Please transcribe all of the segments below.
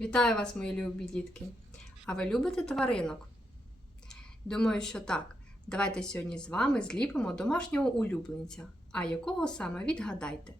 Вітаю вас, мої любі дітки! А ви любите тваринок? Думаю, що так. Давайте сьогодні з вами зліпимо домашнього улюбленця. А якого саме відгадайте?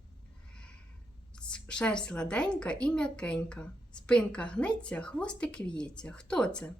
Шерсть гладенька і м'якенька. Спинка гнеться, хвостик в'ється. Хто це?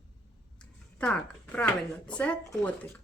Так, правильно, це котик.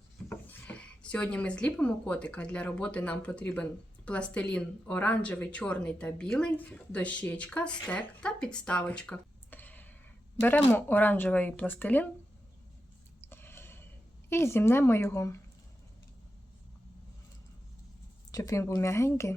Сьогодні ми зліпимо котика. Для роботи нам потрібен пластилін оранжевий, чорний та білий, дощечка, стек та підставочка. Беремо оранжевий пластилін і зімнемо його, щоб він був м'ягенький.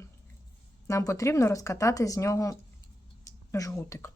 Нам потрібно розкатати з нього жгутик.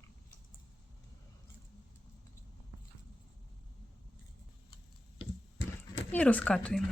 І розкатуємо.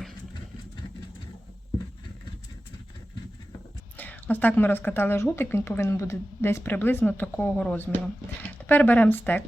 Ось так ми розкатали жгутик, він повинен бути десь приблизно такого розміру. Тепер беремо стек.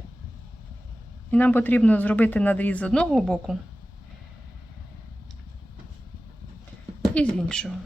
І нам потрібно зробити надріз з одного боку і з іншого.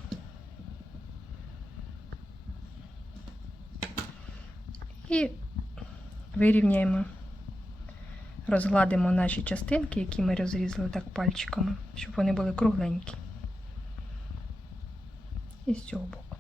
І вирівняємо, розгладимо наші частинки, які ми розрізали так пальчиками, щоб вони були кругленькі. І з цього боку.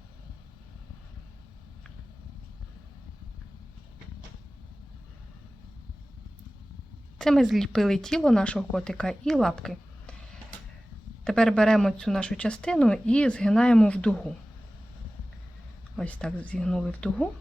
Це ми зліпили тіло нашого котика і лапки. Тепер беремо цю нашу частину і згинаємо в дугу. Ось так зігнули в дугу,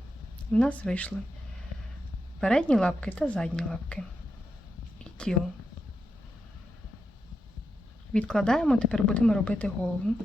і в нас вийшли передні лапки та задні лапки. І тіло. Відкладаємо, тепер будемо робити голову.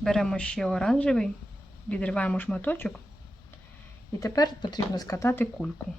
Беремо ще оранжевий, відриваємо шматочок, і тепер потрібно скатати кульку,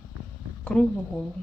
круглу голову.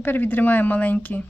Тепер відриваємо маленькі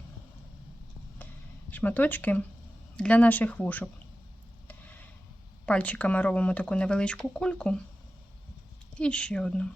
шматочки для наших вушок. Пальчиками робимо таку невеличку кульку і ще одну.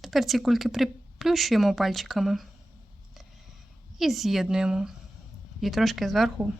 Тепер ці кульки приплющуємо пальчиками і з'єднуємо. І трошки зверху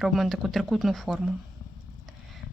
робимо таку трикутну форму.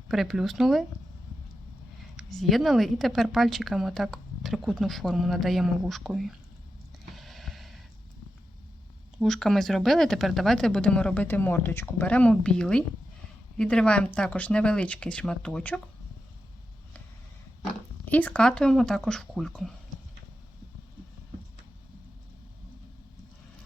Приплюснули з'єднали і тепер пальчиками отак трикутну форму надаємо вушкові. Вушка ми зробили, тепер давайте будемо робити мордочку. Беремо білий, відриваємо також невеличкий шматочок і скатуємо також в кульку.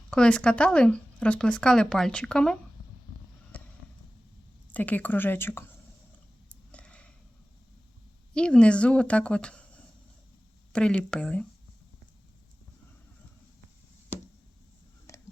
Коли скатали, розплескали пальчиками такий кружечок. І внизу отак от приліпили.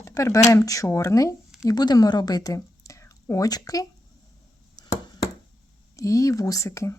Тепер беремо чорний і будемо робити очки і вусики.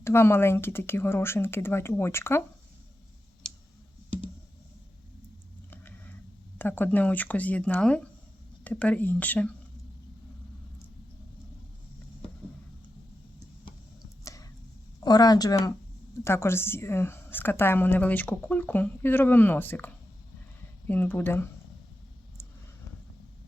Два маленькі такі горошинки, два очка. Так, одне очко з'єднали, тепер інше. Оранжевим також скатаємо невеличку кульку і зробимо носик. Він буде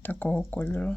такого кольору.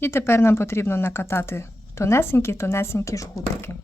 І тепер нам потрібно накатати тонесенькі-тонесенькі жгутики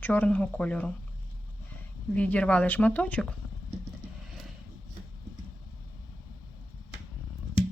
чорного кольору. Відірвали шматочок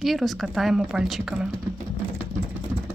і розкатаємо пальчиками.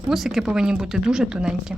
Вусики повинні бути дуже тоненькі.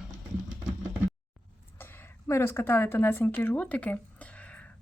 Ми розкатали тонесенькі жгутики.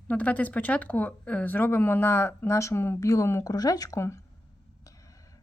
Ну, Давайте спочатку зробимо на нашому білому кружечку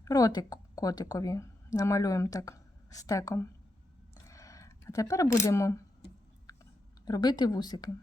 ротик котикові, намалюємо так стеком. А тепер будемо робити вусики.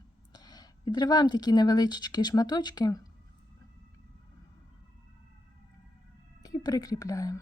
Відриваємо такі невеличкі шматочки і прикріпляємо.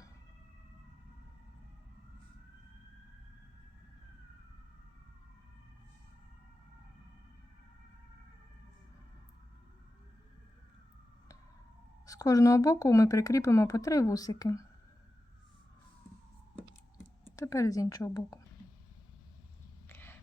З кожного боку ми прикріпимо по три вусики. Тепер з іншого боку.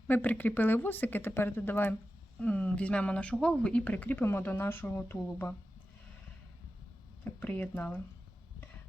Ми прикріпили вусики, тепер давай візьмемо нашу голову і прикріпимо до нашого тулуба. Так, приєднали.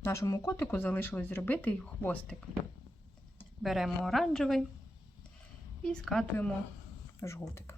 Нашому котику залишилось зробити хвостик. Беремо оранжевий і скатуємо жгутик.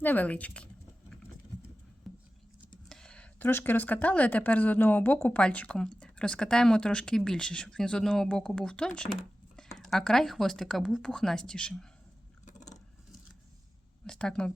Невеличкий. Трошки розкатали, а тепер з одного боку пальчиком розкатаємо трошки більше, щоб він з одного боку був тонший, а край хвостика був пухнастішим. Ось так ми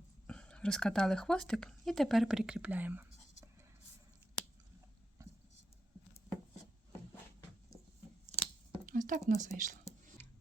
розкатали хвостик і тепер прикріпляємо. Ось так в нас вийшло.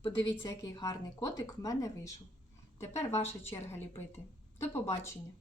Подивіться, який гарний котик в мене вийшов. Тепер ваша черга ліпити. До побачення!